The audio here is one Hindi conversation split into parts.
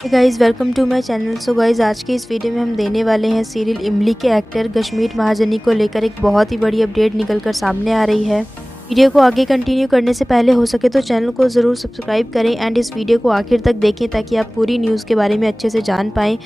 Guys welcome to my channel so guys आज के इस वीडियो में हम देने वाले हैं सीरियल इमली के एक्टर कश्मीर महाजनी को लेकर एक बहुत ही बड़ी अपडेट निकल कर सामने आ रही है। वीडियो को आगे कंटिन्यू करने से पहले हो सके तो चैनल को ज़रूर सब्सक्राइब करें एंड इस वीडियो को आखिर तक देखें ताकि आप पूरी न्यूज़ के बारे में अच्छे से जान पाएँ।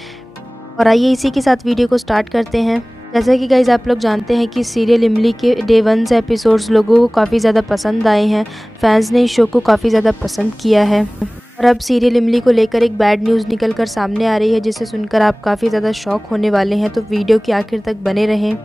और आइए इसी के साथ वीडियो को स्टार्ट करते हैं। जैसा कि गाइज़ आप लोग जानते हैं कि सीरियल इमली के डे वन से एपिसोड्स लोगों को काफ़ी ज़्यादा पसंद आए हैं। फैंस ने इस शो को काफ़ी ज़्यादा पसंद किया है। और अब सीरियल इमली को लेकर एक बैड न्यूज़ निकल कर सामने आ रही है, जिसे सुनकर आप काफ़ी ज़्यादा शॉक होने वाले हैं। तो वीडियो के आखिर तक बने रहें।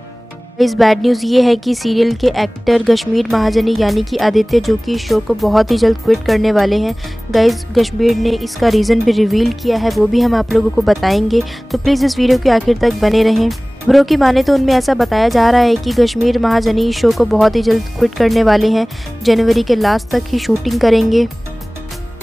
इस बैड न्यूज़ ये है कि सीरियल के एक्टर कश्मीर महाजनी, यानी कि आदित्य, जो कि शो को बहुत ही जल्द क्विट करने वाले हैं। गाइज़ कश्मीर ने इसका रीज़न भी रिवील किया है, वो भी हम आप लोगों को बताएँगे। तो प्लीज़ इस वीडियो के आखिर तक बने रहें। खबरों की माने तो उनमें ऐसा बताया जा रहा है कि कश्मीर महाजनी शो को बहुत ही जल्द क्विट करने वाले हैं। जनवरी के लास्ट तक ही शूटिंग करेंगे।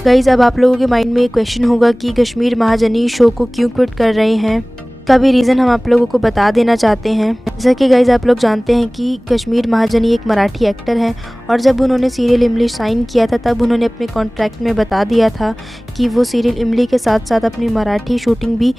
गाइज़ अब आप लोगों के माइंड में एक क्वेश्चन होगा कि कश्मीर महाजनी शो को क्यों क्विट कर रहे हैं? का भी रीज़न हम आप लोगों को बता देना चाहते हैं। जैसा कि गाइज़ आप लोग जानते हैं कि कश्मीर महाजनी एक मराठी एक्टर हैं और जब उन्होंने सीरियल इमली साइन किया था, तब उन्होंने अपने कॉन्ट्रैक्ट में बता दिया था कि वो सीरियल इमली के साथ साथ अपनी मराठी शूटिंग भी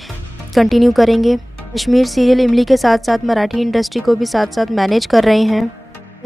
कंटिन्यू करेंगे। कश्मीर सीरियल इमली के साथ साथ मराठी इंडस्ट्री को भी साथ साथ मैनेज कर रहे हैं।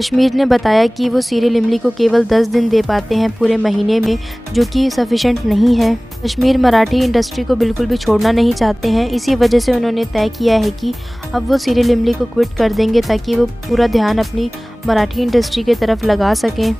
कश्मीर ने बताया कि वो सीरियल इमली को केवल 10 दिन दे पाते हैं पूरे महीने में, जो कि सफिशेंट नहीं है। कश्मीर मराठी इंडस्ट्री को बिल्कुल भी छोड़ना नहीं चाहते हैं। इसी वजह से उन्होंने तय किया है कि अब वो सीरियल इमली को क्विट कर देंगे ताकि वो पूरा ध्यान अपनी मराठी इंडस्ट्री की तरफ़ लगा सकें।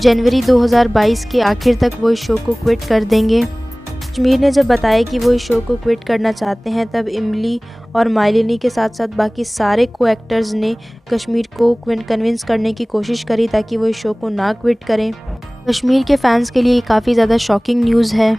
जनवरी 2022 के आखिर तक वो इस शो को क्विट कर देंगे। कश्मीर ने जब बताया कि वो इस शो को क्विट करना चाहते हैं, तब इमली और मालिनी के साथ साथ बाकी सारे को एक्टर्स ने कश्मीर को कन्विंस करने की कोशिश करी ताकि वो इस शो को ना क्विट करें। कश्मीर के फैंस के लिए काफ़ी ज़्यादा शॉकिंग न्यूज़ है।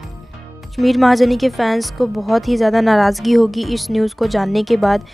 कश्मीर महाजनी के फैंस को बहुत ही ज़्यादा नाराज़गी होगी इस न्यूज़ को जानने के बाद।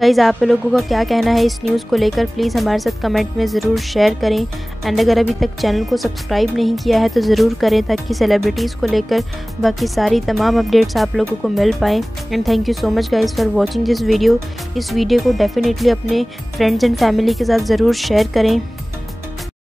गाइज़ आप लोगों का क्या कहना है इस न्यूज़ को लेकर? प्लीज़ हमारे साथ कमेंट में ज़रूर शेयर करें। एंड अगर अभी तक चैनल को सब्सक्राइब नहीं किया है तो ज़रूर करें ताकि सेलिब्रिटीज़ को लेकर बाकी सारी तमाम अपडेट्स आप लोगों को मिल पाएँ। And thank you so much guys for watching this video इस वीडियो को डेफिनेटली अपने फ्रेंड्स एंड फैमिली के साथ ज़रूर शेयर करें।